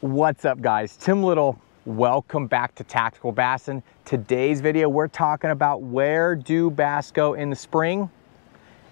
What's up guys? Tim Little, welcome back to Tactical Bassin. Today's video, we're talking about where do bass go in the spring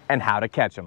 and how to catch them.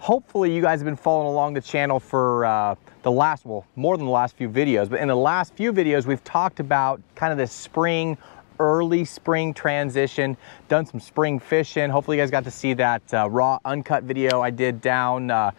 Hopefully you guys have been following along the channel for uh, the last, well, more than the last few videos, but in the last few videos, we've talked about kind of this spring early spring transition, done some spring fishing. Hopefully you guys got to see that uh, raw uncut video I did down, uh,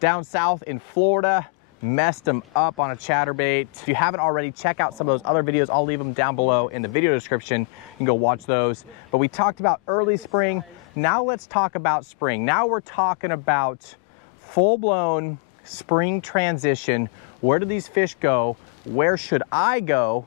down south in Florida messed them up on a chatterbait. If you haven't already, check out some of those other videos. I'll leave them down below in the video description. You can go watch those. But we talked about early spring. Now let's talk about spring. Now we're talking about full-blown spring transition. Where do these fish go? Where should I go?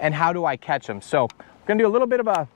And how do I catch them? So gonna do a little bit of a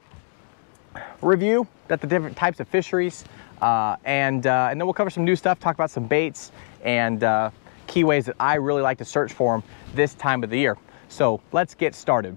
review at the different types of fisheries, uh, and, uh, and then we'll cover some new stuff, talk about some baits and uh, key ways that I really like to search for them this time of the year. So let's get started.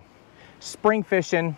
Spring fishing,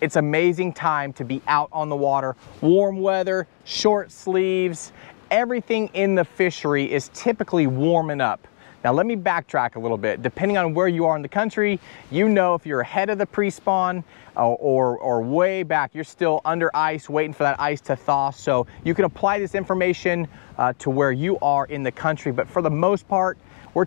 it's amazing time to be out on the water. Warm weather, short sleeves, everything in the fishery is typically warming up. Now let me backtrack a little bit. Depending on where you are in the country, you know if you're ahead of the pre-spawn or, uh, or, or, way back, you're still under ice, waiting for that ice to thaw. So you can apply this information uh, to where you are in the country. But for the most part, we're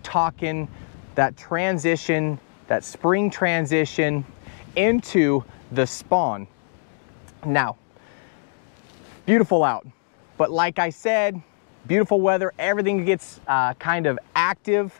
talking that transition, that spring transition into the spawn. Now, beautiful out. But like I said, beautiful weather, everything gets uh, kind of active.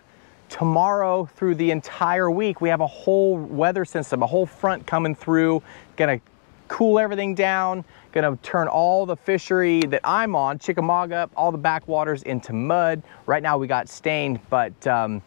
Tomorrow through the entire week, we have a whole weather system, a whole front coming through, gonna cool everything down, gonna turn all the fishery that I'm on, Chickamauga, all the backwaters into mud. Right now we got stained, but um,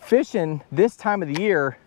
fishing this time of the year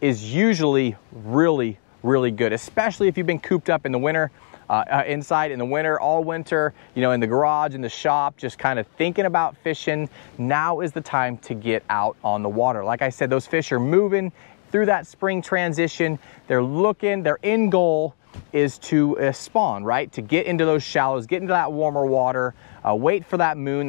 is usually really, really good, especially if you've been cooped up in the winter uh, uh, inside in the winter, all winter, you know, in the garage, in the shop, just kind of thinking about fishing. Now is the time to get out on the water. Like I said, those fish are moving through that spring transition. They're looking, their end goal is to uh, spawn, right? To get into those shallows, get into that warmer water, uh, wait for that moon,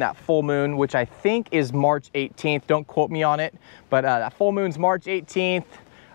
that full moon, which I think is March 18th. Don't quote me on it, but uh, that full moon's March 18th.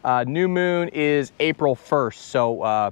Uh, new moon is April 1st. So uh,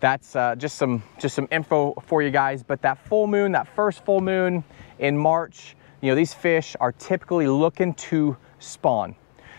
that's uh, just some just some info for you guys. But that full moon, that first full moon in March, you know, these fish are typically looking to spawn.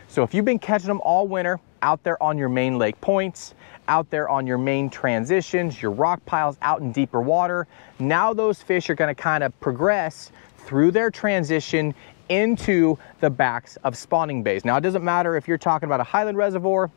So if you've been catching them all winter out there on your main lake points, out there on your main transitions, your rock piles out in deeper water, now those fish are gonna kind of progress through their transition into the backs of spawning bays. Now it doesn't matter if you're talking about a highland reservoir,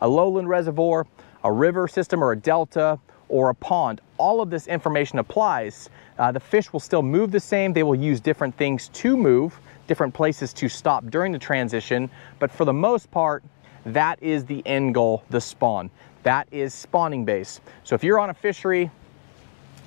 a lowland reservoir, a river system or a delta or a pond. All of this information applies. Uh, the fish will still move the same. They will use different things to move, different places to stop during the transition. But for the most part, that is the end goal, the spawn. That is spawning base. So if you're on a fishery,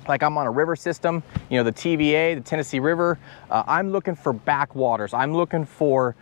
like I'm on a river system, you know, the TVA, the Tennessee River, uh, I'm looking for backwaters. I'm looking for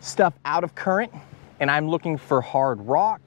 stuff out of current and I'm looking for hard rock,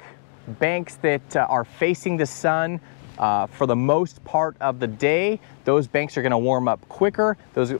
banks that uh, are facing the sun uh, for the most part of the day. Those banks are gonna warm up quicker. Those uh,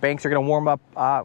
banks are gonna warm up uh,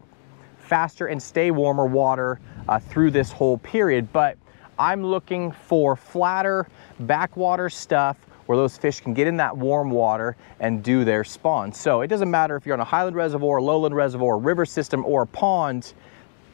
faster and stay warmer water uh, through this whole period. But I'm looking for flatter backwater stuff where those fish can get in that warm water and do their spawn. So it doesn't matter if you're on a highland reservoir, lowland reservoir, river system, or a pond,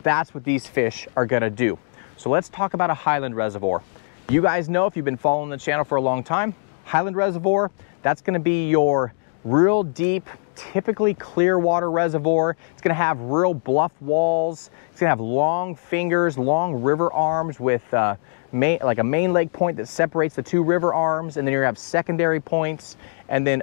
that's what these fish are gonna do. So let's talk about a highland reservoir. You guys know if you've been following the channel for a long time, Highland Reservoir, that's gonna be your real deep, typically clear water reservoir. It's gonna have real bluff walls. It's gonna have long fingers, long river arms with uh, main, like a main lake point that separates the two river arms. And then you're gonna have secondary points. And then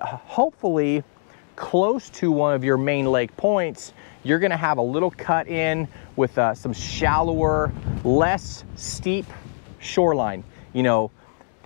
hopefully close to one of your main lake points, you're gonna have a little cut in with uh, some shallower, less steep shoreline. You know,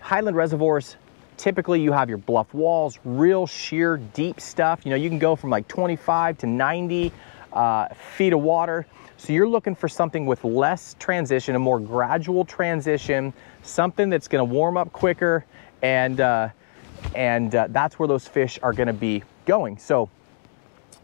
highland reservoirs, typically you have your bluff walls, real sheer deep stuff. You know, you can go from like 25 to 90 uh, feet of water. So you're looking for something with less transition, a more gradual transition, something that's gonna warm up quicker and, uh, and uh, that's where those fish are gonna be going. So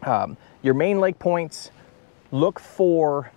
Um, your main lake points, look for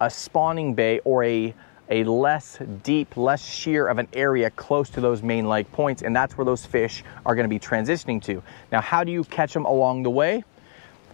a spawning bay or a a less deep, less sheer of an area close to those main lake points, and that's where those fish are gonna be transitioning to. Now, how do you catch them along the way?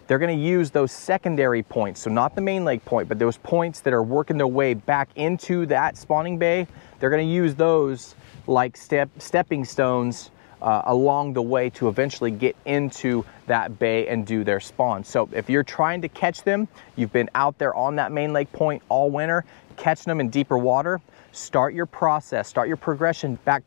They're gonna use those secondary points, so not the main lake point, but those points that are working their way back into that spawning bay, they're gonna use those like step, stepping stones uh, along the way to eventually get into that bay and do their spawn. So if you're trying to catch them, you've been out there on that main lake point all winter, catching them in deeper water, start your process, start your progression back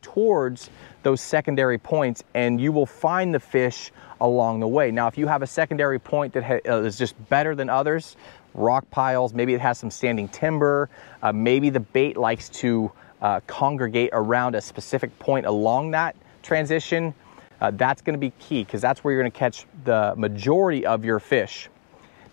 towards those secondary points and you will find the fish along the way. Now, if you have a secondary point that uh, is just better than others, rock piles, maybe it has some standing timber, uh, maybe the bait likes to uh, congregate around a specific point along that transition, uh, that's gonna be key because that's where you're gonna catch the majority of your fish.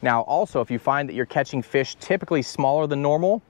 Now, also, if you find that you're catching fish typically smaller than normal,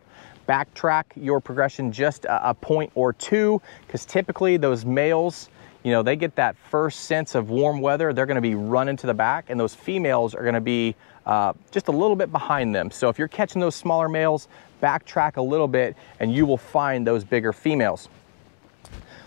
backtrack your progression just a, a point or two because typically those males, you know, they get that first sense of warm weather, they're gonna be running to the back and those females are gonna be uh, just a little bit behind them. So if you're catching those smaller males, backtrack a little bit and you will find those bigger females.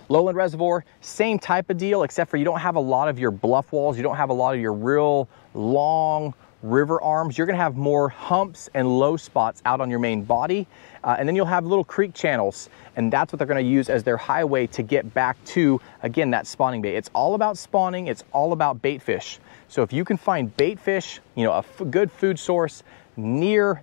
Lowland Reservoir, same type of deal, except for you don't have a lot of your bluff walls. You don't have a lot of your real long river arms. You're gonna have more humps and low spots out on your main body. Uh, and then you'll have little creek channels. And that's what they're gonna use as their highway to get back to, again, that spawning bait. It's all about spawning. It's all about bait fish. So if you can find bait fish, you know, a good food source near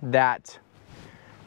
that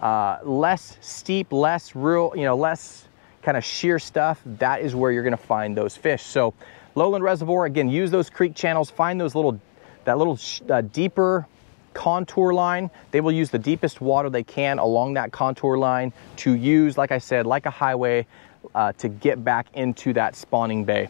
uh, less steep, less real, you know, less kind of sheer stuff, that is where you're gonna find those fish. So lowland reservoir, again, use those creek channels, find those little, that little uh, deeper contour line. They will use the deepest water they can along that contour line to use, like I said, like a highway uh, to get back into that spawning bay.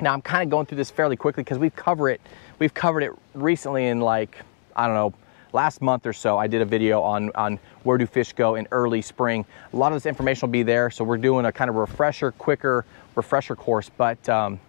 Now I'm kind of going through this fairly quickly because we've covered it, we've covered it recently in like, I don't know, last month or so, I did a video on, on where do fish go in early spring. A lot of this information will be there, so we're doing a kind of refresher, quicker refresher course, but um,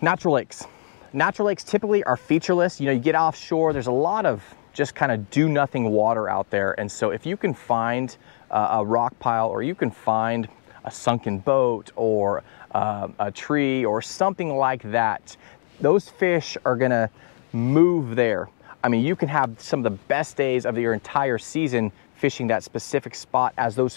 natural lakes. Natural lakes typically are featureless. You know, you get offshore, there's a lot of just kind of do nothing water out there. And so if you can find uh, a rock pile or you can find a sunken boat or uh, a tree or something like that, those fish are gonna move there. I mean, you can have some of the best days of your entire season fishing that specific spot as those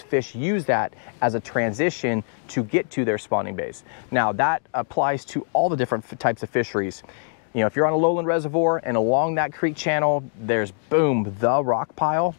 fish use that as a transition to get to their spawning base. Now that applies to all the different types of fisheries. You know, if you're on a lowland reservoir and along that creek channel, there's boom, the rock pile,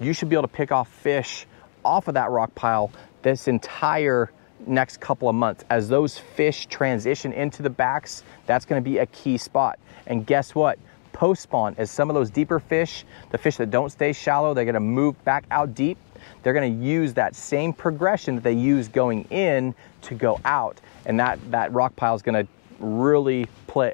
you should be able to pick off fish off of that rock pile this entire next couple of months. As those fish transition into the backs, that's gonna be a key spot. And guess what? Post spawn as some of those deeper fish, the fish that don't stay shallow, they're gonna move back out deep. They're gonna use that same progression that they use going in to go out. And that, that rock pile is gonna really play,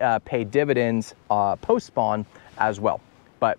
uh, pay dividends uh, post spawn as well. But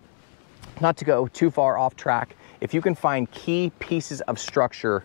not to go too far off track, if you can find key pieces of structure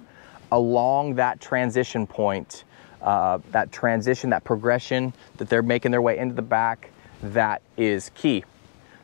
along that transition point, uh, that transition, that progression that they're making their way into the back, that is key.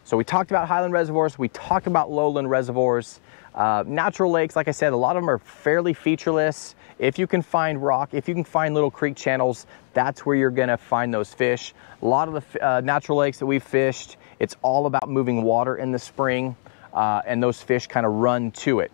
So we talked about highland reservoirs, we talked about lowland reservoirs. Uh, natural lakes, like I said, a lot of them are fairly featureless. If you can find rock, if you can find little creek channels, that's where you're gonna find those fish. A lot of the uh, natural lakes that we've fished, it's all about moving water in the spring uh, and those fish kind of run to it.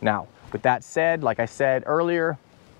Now, with that said, like I said earlier,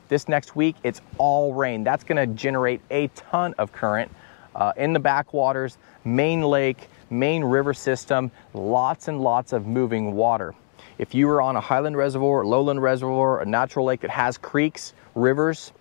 this next week, it's all rain. That's gonna generate a ton of current uh, in the backwaters, main lake, main river system, lots and lots of moving water. If you are on a highland reservoir, lowland reservoir, a natural lake that has creeks, rivers,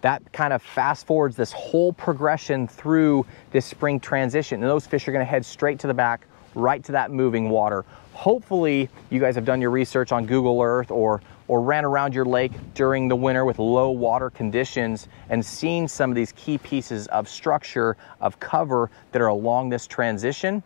that kind of fast forwards this whole progression through this spring transition. And those fish are gonna head straight to the back, right to that moving water. Hopefully you guys have done your research on Google Earth or or ran around your lake during the winter with low water conditions and seen some of these key pieces of structure, of cover that are along this transition.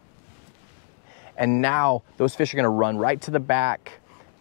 And now those fish are gonna run right to the back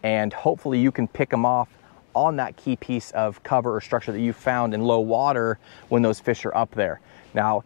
and hopefully you can pick them off on that key piece of cover or structure that you found in low water when those fish are up there. Now,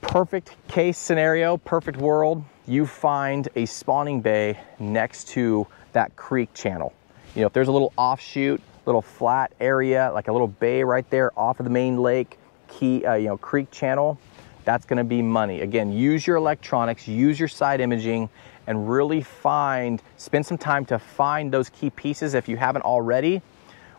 perfect case scenario, perfect world, you find a spawning bay next to that creek channel. You know, if there's a little offshoot, little flat area, like a little bay right there off of the main lake, key, uh, you know, creek channel, that's gonna be money. Again, use your electronics, use your side imaging, and really find, spend some time to find those key pieces if you haven't already,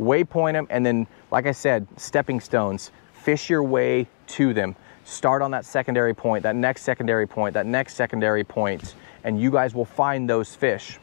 waypoint them, and then, like I said, stepping stones, fish your way to them. Start on that secondary point, that next secondary point, that next secondary point, and you guys will find those fish.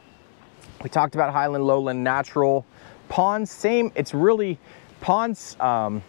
We talked about highland, lowland, natural. Ponds, same, it's really, ponds, um,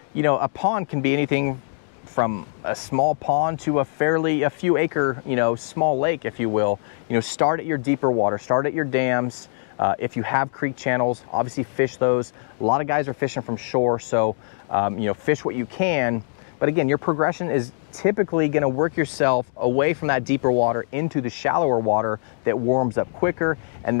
you know, a pond can be anything from a small pond to a fairly, a few acre, you know, small lake, if you will. You know, start at your deeper water, start at your dams. Uh, if you have creek channels, obviously fish those. A lot of guys are fishing from shore, so, um, you know, fish what you can. But again, your progression is typically gonna work yourself away from that deeper water into the shallower water that warms up quicker, and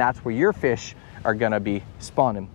that's where your fish are gonna be spawning.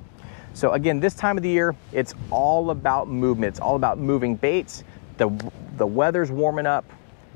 So again, this time of the year, it's all about movement. It's all about moving baits, the, the weather's warming up,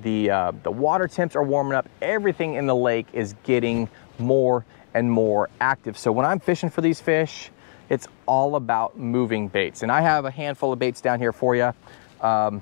the, uh, the water temps are warming up, everything in the lake is getting more and more active. So when I'm fishing for these fish, it's all about moving baits. And I have a handful of baits down here for you. Um,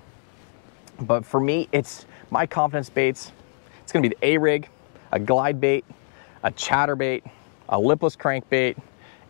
but for me, it's my confidence baits. It's gonna be the A-rig, a glide bait, a chatter bait, a lipless crankbait,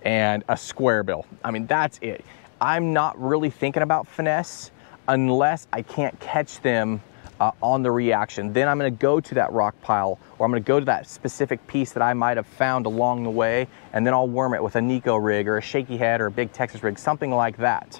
and a square bill. I mean, that's it. I'm not really thinking about finesse unless I can't catch them uh, on the reaction. Then I'm gonna go to that rock pile or I'm gonna go to that specific piece that I might have found along the way and then I'll worm it with a Neko rig or a shaky head or a big Texas rig, something like that.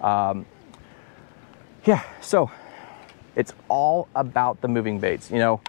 Um, yeah, so it's all about the moving baits. You know,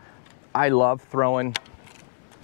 I love throwing,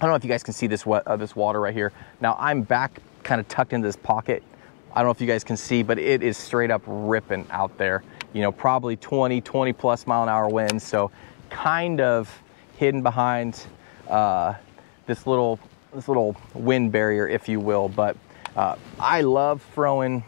I don't know if you guys can see this, wet, uh, this water right here. Now I'm back kind of tucked into this pocket I don't know if you guys can see, but it is straight up ripping out there. You know, probably 20, 20 plus mile an hour winds. So kind of hidden behind uh, this little this little wind barrier, if you will. But uh, I love throwing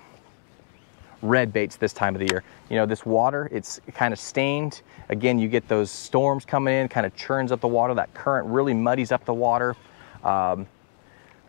red baits this time of the year. You know, this water, it's kind of stained. Again, you get those storms coming in, kind of churns up the water. That current really muddies up the water. Um,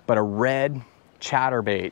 but a red chatterbait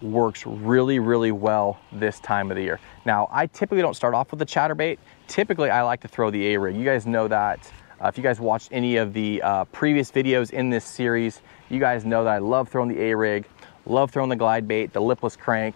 works really, really well this time of the year. Now, I typically don't start off with the chatterbait. Typically, I like to throw the A-rig. You guys know that. Uh, if you guys watched any of the uh, previous videos in this series, you guys know that I love throwing the A-rig, love throwing the glide bait, the lipless crank,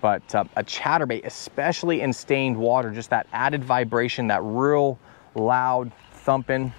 but uh, a chatterbait, especially in stained water, just that added vibration, that real loud thumping,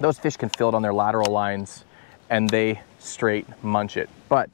those fish can feel it on their lateral lines and they straight munch it. But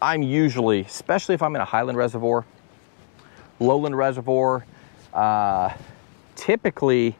I'm usually, especially if I'm in a highland reservoir, lowland reservoir, uh, typically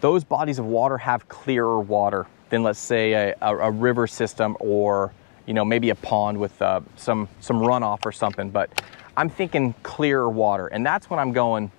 those bodies of water have clearer water than let's say a, a, a river system or you know maybe a pond with uh, some some runoff or something but I'm thinking clearer water and that's when I'm going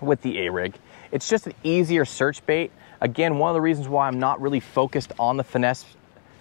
with the A-rig it's just an easier search bait again one of the reasons why I'm not really focused on the finesse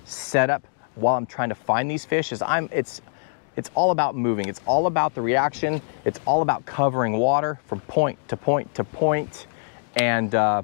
setup while I'm trying to find these fish is I'm it's it's all about moving. It's all about the reaction. It's all about covering water from point to point to. And uh,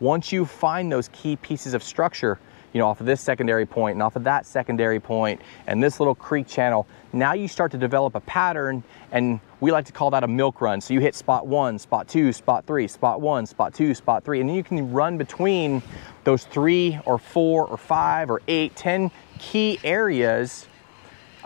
once you find those key pieces of structure, you know, off of this secondary point and off of that secondary point and this little creek channel, now you start to develop a pattern and we like to call that a milk run. So you hit spot one, spot two, spot three, spot one, spot two, spot three, and then you can run between those three or four or five or eight, ten key areas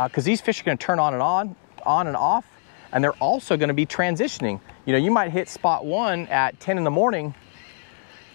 because uh, these fish are going to turn on and on, on and off, and they're also going to be transitioning. You know, you might hit spot one at 10 in the morning,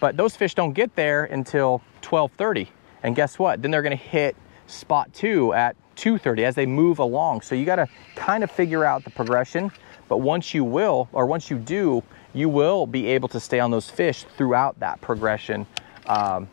but those fish don't get there until 12:30. And guess what? Then they're going to hit spot two at 2:30 as they move along. So you got to kind of figure out the progression. But once you will, or once you do, you will be able to stay on those fish throughout that progression. Um,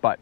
but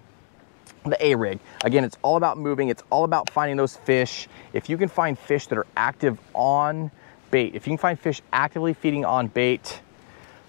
the A-rig. Again, it's all about moving. It's all about finding those fish. If you can find fish that are active on bait, if you can find fish actively feeding on bait,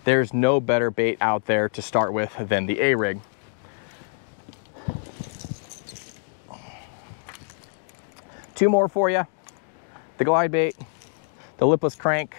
there's no better bait out there to start with than the A-rig. Two more for you. The glide bait, the lipless crank.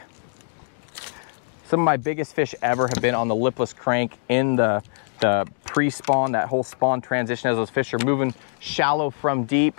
Some of my biggest fish ever have been on the lipless crank in the, the pre-spawn, that whole spawn transition as those fish are moving shallow from deep.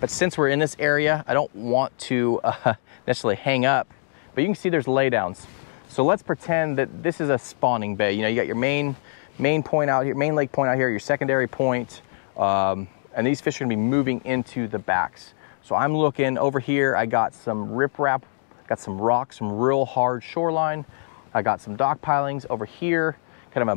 But since we're in this area, I don't want to uh, necessarily hang up, but you can see there's laydowns. So let's pretend that this is a spawning bay. You know, you got your main, main point out here, main lake point out here, your secondary point, um, and these fish are gonna be moving into the backs. So I'm looking over here, I got some riprap, got some rocks, some real hard shoreline. I got some dock pilings over here, kind of a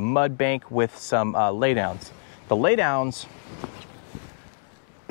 mud bank with some uh, laydowns. The laydowns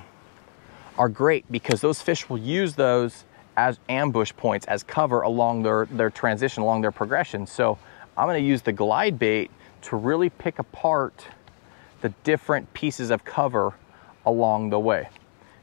are great because those fish will use those as ambush points, as cover along their, their transition, along their progression. So I'm gonna use the glide bait to really pick apart the different pieces of cover along the way.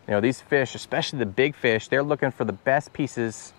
You know, these fish, especially the big fish, they're looking for the best pieces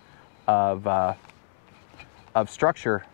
of, uh, of structure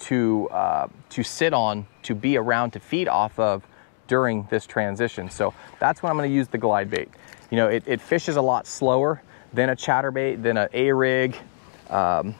to, uh, to sit on, to be around, to feed off of during this transition. So that's when I'm gonna use the glide bait. You know, it, it fishes a lot slower than a chatterbait, then an A-rig. Um,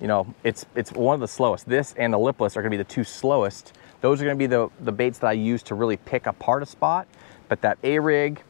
you know, it's, it's one of the slowest. This and the lipless are gonna be the two slowest. Those are gonna be the, the baits that I use to really pick apart a spot. But that A-rig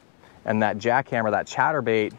and that jackhammer, that chatterbait,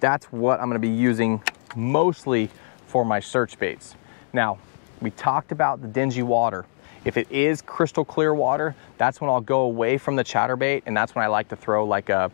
that's what I'm gonna be using mostly for my search baits. Now, we talked about the dingy water. If it is crystal clear water, that's when I'll go away from the chatterbait and that's when I like to throw like a,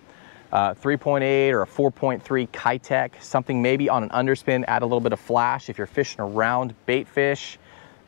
a 3.8 or a 4.3 Keitech, something maybe on an underspin, add a little bit of flash. If you're fishing around bait fish,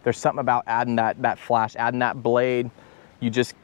there's something about adding that, that flash, adding that blade. You just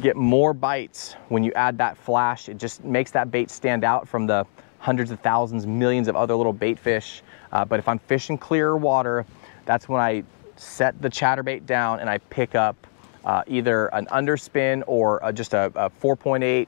get more bites when you add that flash. It just makes that bait stand out from the hundreds of thousands, millions of other little bait fish. Uh, but if I'm fishing clear water, that's when I set the chatterbait down and I pick up uh, either an underspin or uh, just a, a 4.8,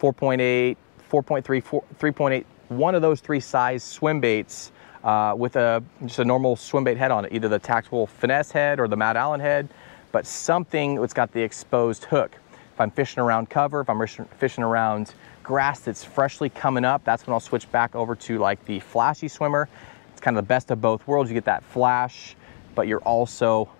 4.8, 4.3, 3.8, one of those three size swim baits uh, with a just a normal swim bait head on it, either the tactical finesse head or the Matt Allen head, but something that's got the exposed hook. If I'm fishing around cover, if I'm fishing around grass that's freshly coming up, that's when I'll switch back over to like the flashy swimmer. It's kind of the best of both worlds. You get that flash, but you're also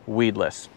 weedless.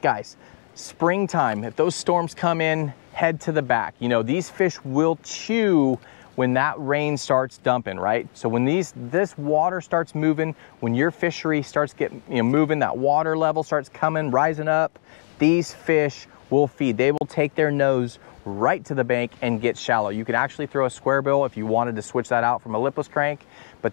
Guys, springtime, if those storms come in, head to the back. You know, these fish will chew when that rain starts dumping, right? So when these this water starts moving, when your fishery starts getting you know, moving, that water level starts coming, rising up, these fish will feed. They will take their nose right to the bank and get shallow. You could actually throw a square bill if you wanted to switch that out from a lipless crank, but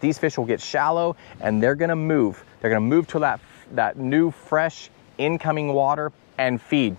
these fish will get shallow and they're gonna move. They're gonna move to that, that new, fresh, incoming water and feed.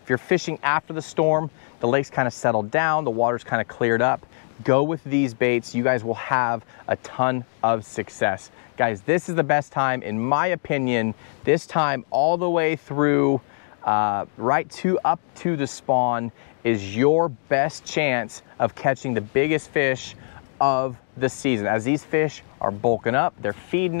If you're fishing after the storm, the lake's kind of settled down, the water's kind of cleared up, go with these baits. You guys will have a ton of success. Guys, this is the best time, in my opinion, this time all the way through uh, right to up to the spawn is your best chance of catching the biggest fish of the season. As these fish are bulking up, they're feeding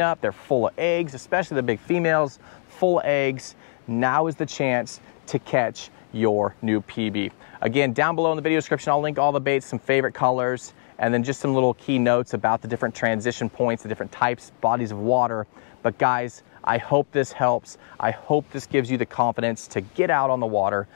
up, they're full of eggs, especially the big females, full of eggs. Now is the chance to catch your new PB. Again, down below in the video description, I'll link all the baits, some favorite colors, and then just some little key notes about the different transition points, the different types, bodies of water. But guys, I hope this helps. I hope this gives you the confidence to get out on the water.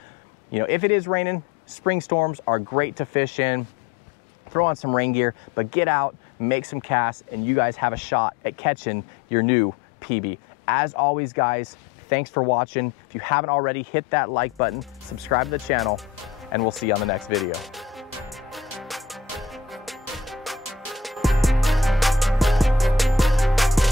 You know, if it is raining, spring storms are great to fish in. Throw on some rain gear, but get out, make some casts, and you guys have a shot at catching your new PB. As always, guys, thanks for watching. If you haven't already, hit that like button, subscribe to the channel, and we'll see you on the next video.